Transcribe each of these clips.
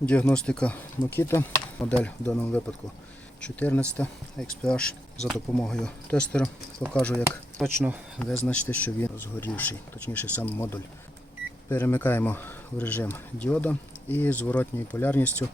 Діагностика Makita, модель в даному випадку 14 XPH. За допомогою тестера покажу, як точно визначити, що він згорівший, точніше сам модуль. Перемикаємо в режим діода і зворотньою полярністю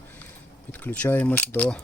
підключаємось до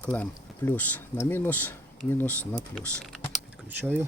клем. Плюс на мінус, мінус на плюс. Підключаю.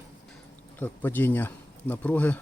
Так, падіння напруги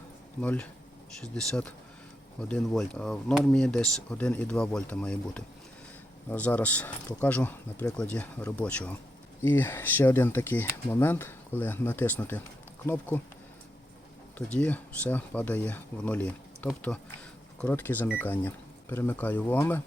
0,61 вольт. В нормі десь 1,2 вольта має бути. Зараз покажу на прикладі робочого. І ще один такий момент, коли натиснути кнопку, тоді все падає в нулі. Тобто коротке замикання. Перемикаю в оми.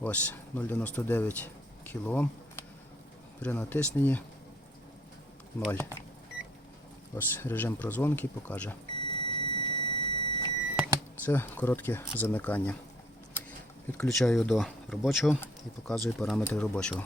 Ось 0,99 кОм. При натисненні 0. Ось режим прозвонки покаже. Це коротке замикання. Підключаю до робочого і показую параметри робочого.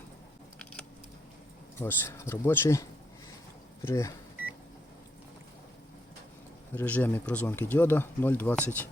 Ось робочий. При режимі прозвонки діода 0,20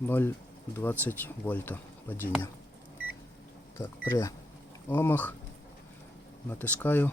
0,20 вольта падіння. Так, при омах натискаю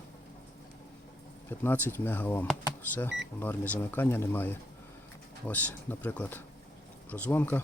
15 мегаом. Все у нормі замикання немає. Ось, наприклад, прозвонка.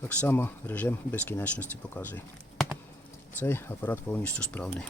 Так само режим безкінечності показує. Цей апарат повністю справний.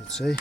І цей.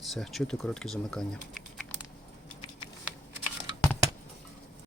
Все, чути коротке замикання.